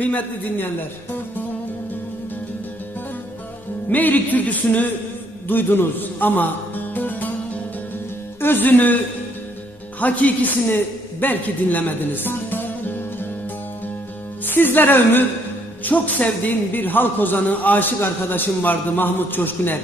Kıymetli dinleyenler. Meyrik türküsünü duydunuz ama özünü, hakikisini belki dinlemediniz. Sizlere ömür çok sevdiğim bir halk ozanı aşık arkadaşım vardı Mahmut Coşkuner.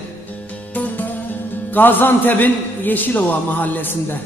Gaziantep'in Yeşilova mahallesinde.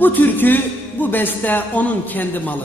Bu türkü, bu beste onun kendi malı.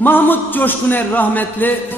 Mahmut Coşkuner rahmetli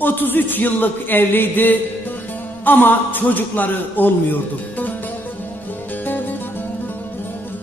33 yıllık evliydi ama çocukları olmuyordu.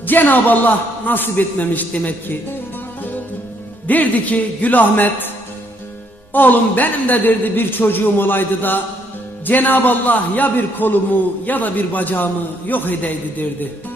Cenab-ı Allah nasip etmemiş demek ki. Derdi ki Gül Ahmet, oğlum benim de derdi bir çocuğum olaydı da Cenab-ı Allah ya bir kolumu ya da bir bacağımı yok edeydi derdi.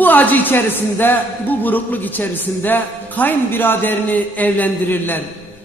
Bu acı içerisinde, bu burukluk içerisinde kayınbiraderini evlendirirler.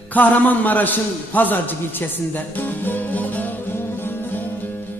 Kahramanmaraş'ın Pazarcık ilçesinde.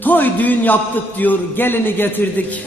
Toy düğün yaptık diyor, gelini getirdik.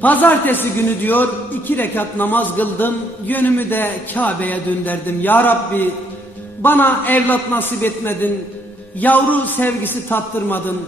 Pazartesi günü diyor, iki rekat namaz kıldım, yönümü de Kabe'ye döndürdüm. Ya Rabbi, bana evlat nasip etmedin, yavru sevgisi tattırmadın.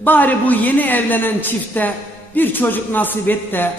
Bari bu yeni evlenen çifte bir çocuk nasip et de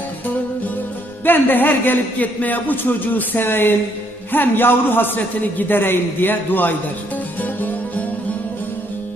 ben de her gelip gitmeye bu çocuğu seveyim hem yavru hasretini gidereyim diye dua eder.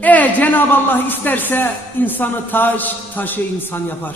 E Cenab-ı Allah isterse insanı taş, taşı insan yapar.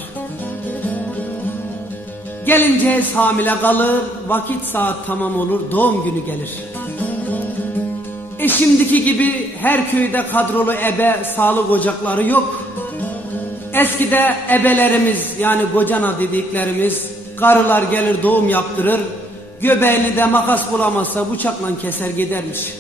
Gelinceğiz hamile kalır, vakit saat tamam olur, doğum günü gelir. E şimdiki gibi her köyde kadrolu ebe, sağlık ocakları yok. Eskide ebelerimiz yani kocana dediklerimiz karılar gelir doğum yaptırır. Göbeğini de makas bulamazsa bıçakla keser gidermiş.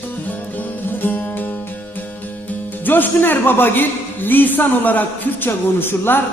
Coşkuner Babagil lisan olarak Kürtçe konuşurlar.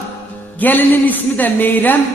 Gelinin ismi de Meyrem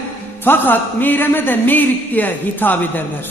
fakat Meyrem'e de Meyrik diye hitap ederler.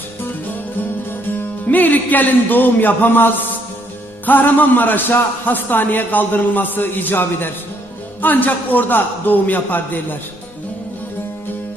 Meyrik gelin doğum yapamaz. Kahramanmaraş'a hastaneye kaldırılması icap eder. Ancak orada doğum yapar derler.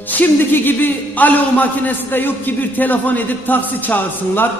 Şimdiki gibi alo makinesi de yok ki bir telefon edip taksi çağırsınlar.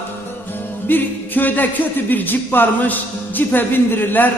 Bir köyde kötü bir cip varmış, cipe bindirirler,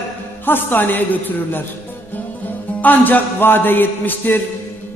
hastaneye götürürler. Ancak vade yetmiştir,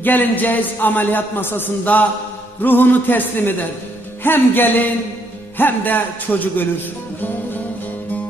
gelinceğiz ameliyat masasında ruhunu teslim eder. Hem gelin hem de çocuk ölür.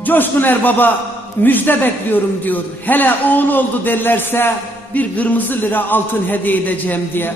Coşkuner Baba müjde bekliyorum diyor. Hele oğul oldu derlerse bir kırmızı lira altın hediye edeceğim diye.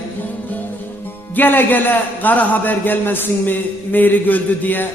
Gele gele kara haber gelmesin mi Meyri öldü diye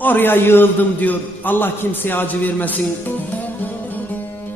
oraya yığıldım diyor. Allah kimseye acı vermesin.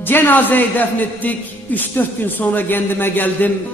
Cenazeyi defnettik. 3-4 gün sonra kendime geldim.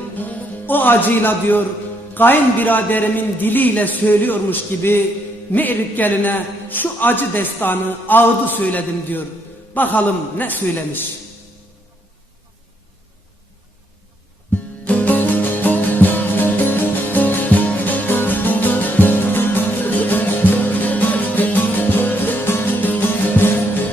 O acıyla diyor kayınbiraderimin diliyle söylüyormuş gibi Meyrip geline şu acı destanı ağırdı söyledim diyor. Bakalım ne söylemiş.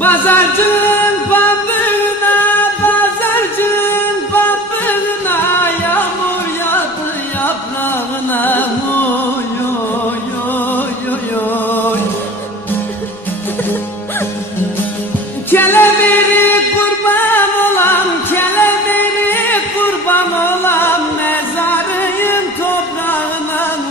Pazarcının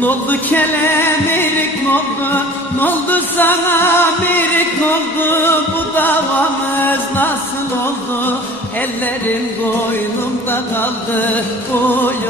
Noldu kelemelik noldu Noldu sana birik noldu Bu davamız nasıl oldu? Ellerim boynumda kaldı. Oy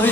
oy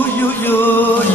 uy uy uy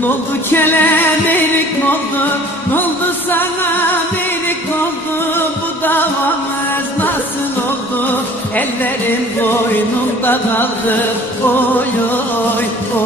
Noldu kelebeylik noldu Noldu sana beylik noldu Bu davamız nasıl oldu? Ellerim boynumda kaldı. Oy oy oy.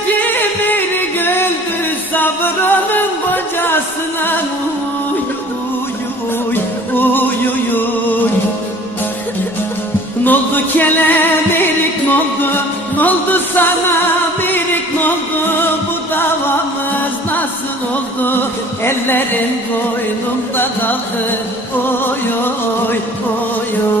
Noldu kelemelik noldu Noldu sana? Birik noldu Bu davamız nasıl oldu? Ellerin boynumda kaldı. Oy oy oy oy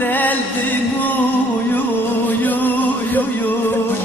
deldim Uy uy uy uy uy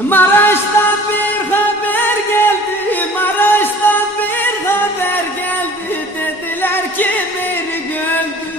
Maraş'tan bir haber geldi Maraş'tan bir haber geldi. Dediler ki beni gördü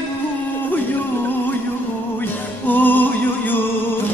Uy uy uy uy uy uy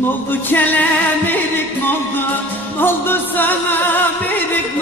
Noldu kelemelik noldu Noldu sana minik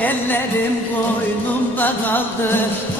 Ellerim boynumda kaldı.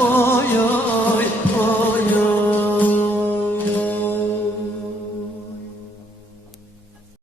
Oy oy oy oy